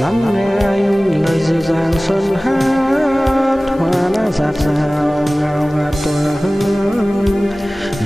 lắng nghe anh lời dịu dàng xuân hát, hoa đã giạt rào, ngào ngạt tỏa hương.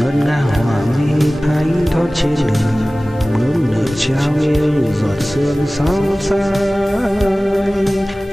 Ngân nga hòa mi ánh thoát trên đường, bướm nở trao yêu giọt sương sao xa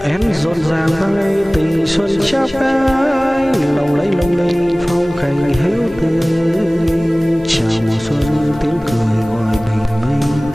em rộn ràng bay, tình xuân chắp cánh lòng lấy lung linh phong cảnh hiếu tình chào mùa xuân tiếng cười gọi bình minh,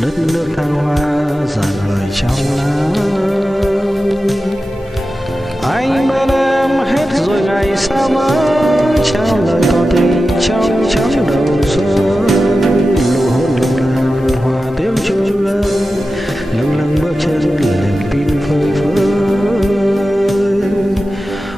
đất nước thăng hoa trong láng anh bên em hết rồi ngày xa vắng trao lời tỏ tình trong trắng đầu xuân. Nụ hôn nồng nàn hòa tiếng chuông lên lâng lâng bước chân liền pin phơi phới.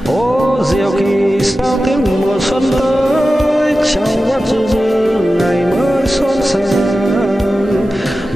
Ô, diệu kỳ, sao tiếng mùa xuân tới? Trong mắt du dương, ngày mới xuân sang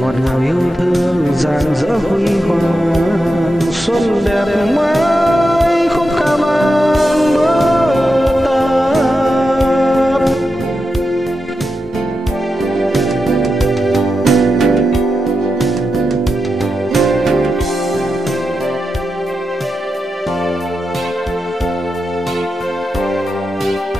ngọt ngào yêu thương rạng rỡ huy hoàng xuân đẹp mãi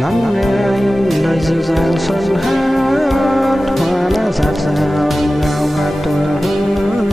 lắng nghe anh lời dịu dàng xuân hát, hoa đã rạt rào, ngào ngạt tỏa hương.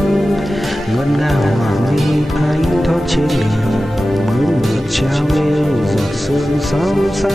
Ngân nga hòa mi anh thoát trên đường bướm mượt trao yêu giọt sương sóng xa.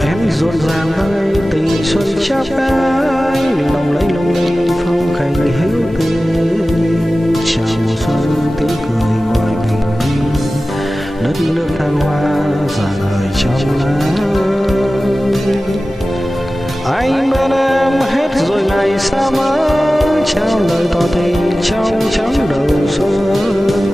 Em rộn ràng bay, tình xuân chắp cánh rồi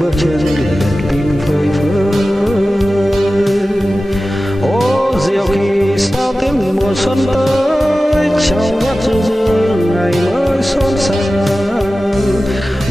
bước chân liền tim phơi phới. Ô diệu kỳ, sao tiếng mùa xuân tới? Trong mắt du dương ngày mới xôn xao.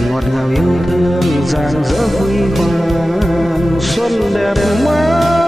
Ngọt ngào yêu thương, rạng rỡ huy hoàng. Xuân đẹp mãi.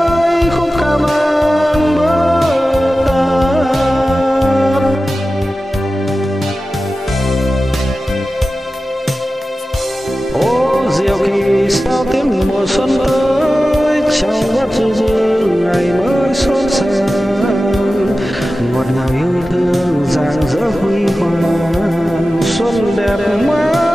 Ngọt ngào yêu thương